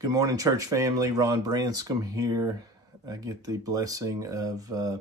Good morning, church family. Ron Branscombe here. I get the blessing of uh,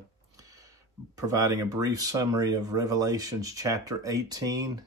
providing a brief summary of Revelations chapter 18.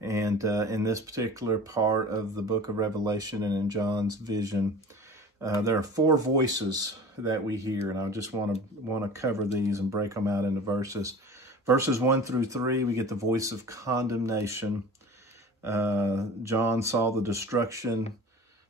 And uh, in this particular part of the book of Revelation and in John's vision, uh, there are four voices that we hear, and I just want to want to cover these and break them out into verses. Verses one through three, we get the voice of condemnation. Uh, John saw the destruction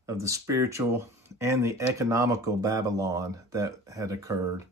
of the spiritual and the economical Babylon that had occurred.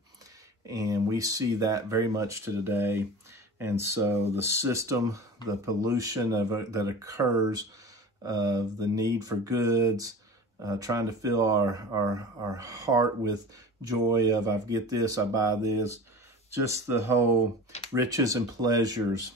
And we see that very much to today. And so the system, the pollution of uh, that occurs of the need for goods, uh, trying to fill our, our, our heart with joy of I get this, I buy this, just the whole riches and pleasures.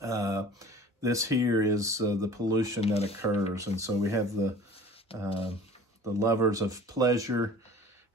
Uh, this here is uh, the pollution that occurs. And so we have the uh, the lovers of pleasure,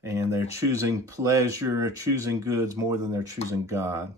and they're choosing pleasure, choosing goods more than they're choosing God.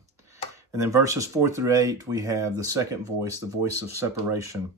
And then verses 4 through 8, we have the second voice, the voice of separation.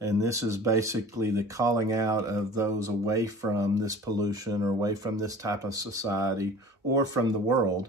And this is basically the calling out of those away from this pollution or away from this type of society or from the world.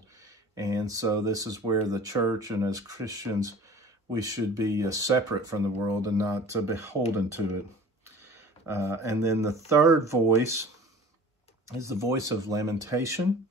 And so this is where the church and as Christians, we should be uh, separate from the world and not uh, beholden to it. Uh, and then the third voice is the voice of lamentation.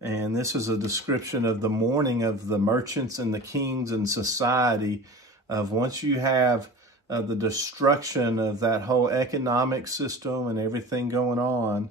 And this is a description of the mourning of the merchants and the kings and society of once you have uh, the destruction of that whole economic system and everything going on,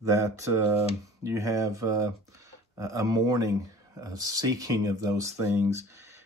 that uh, you have uh, a mourning, a seeking of those things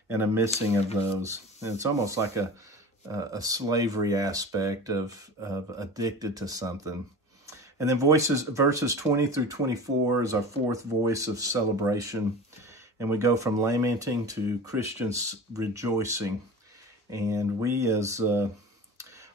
and a missing of those. And it's almost like a, a slavery aspect of, of addicted to something. And then voices, verses 20 through 24 is our fourth voice of celebration. And we go from lamenting to Christians rejoicing. And we as, uh,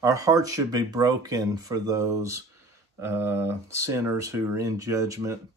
our hearts should be broken for those uh, sinners who are in judgment.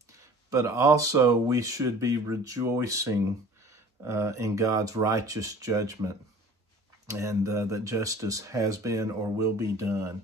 But also we should be rejoicing uh, in God's righteous judgment and uh, that justice has been or will be done.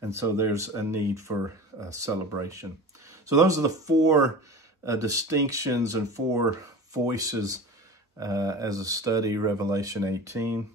And so there's a need for uh, celebration. So those are the four uh, distinctions and four voices uh, as a study, Revelation 18.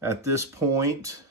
At this point,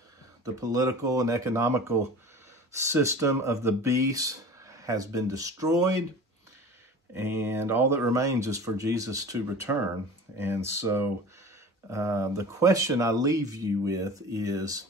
the political and economical system of the beast has been destroyed and all that remains is for Jesus to return. And so uh, the question I leave you with is,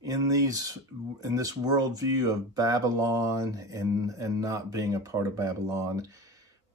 in these in this worldview of Babylon and and not being a part of Babylon,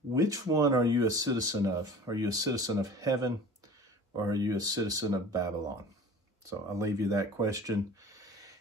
which one are you a citizen of? Are you a citizen of heaven or are you a citizen of Babylon? So I'll leave you that question.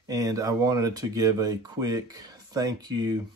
And I wanted to give a quick thank you,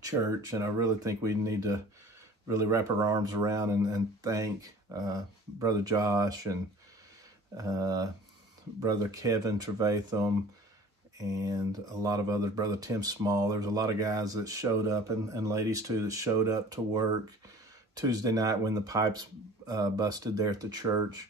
church, and I really think we need to really wrap our arms around and, and thank uh, Brother Josh and uh, Brother Kevin Trevatham and a lot of others, Brother Tim Small. There's a lot of guys that showed up and, and ladies too that showed up to work Tuesday night when the pipes uh, busted there at the church.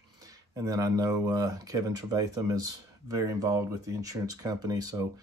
And then I know uh, Kevin Trevatham is very involved with the insurance company. So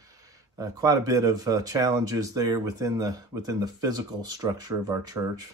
uh, quite a bit of uh, challenges there within the within the physical structure of our church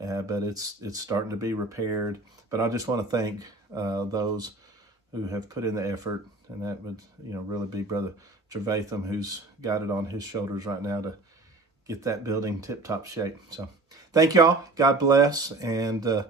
uh, but it's it's starting to be repaired. But I just want to thank uh, those who have put in the effort, and that would you know really be Brother Trevatham, who's got it on his shoulders right now to get that building tip-top shape. So thank y'all. God bless. And uh,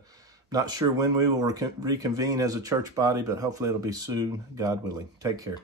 not sure when we will reconvene as a church body, but hopefully it'll be soon, God willing. Take care.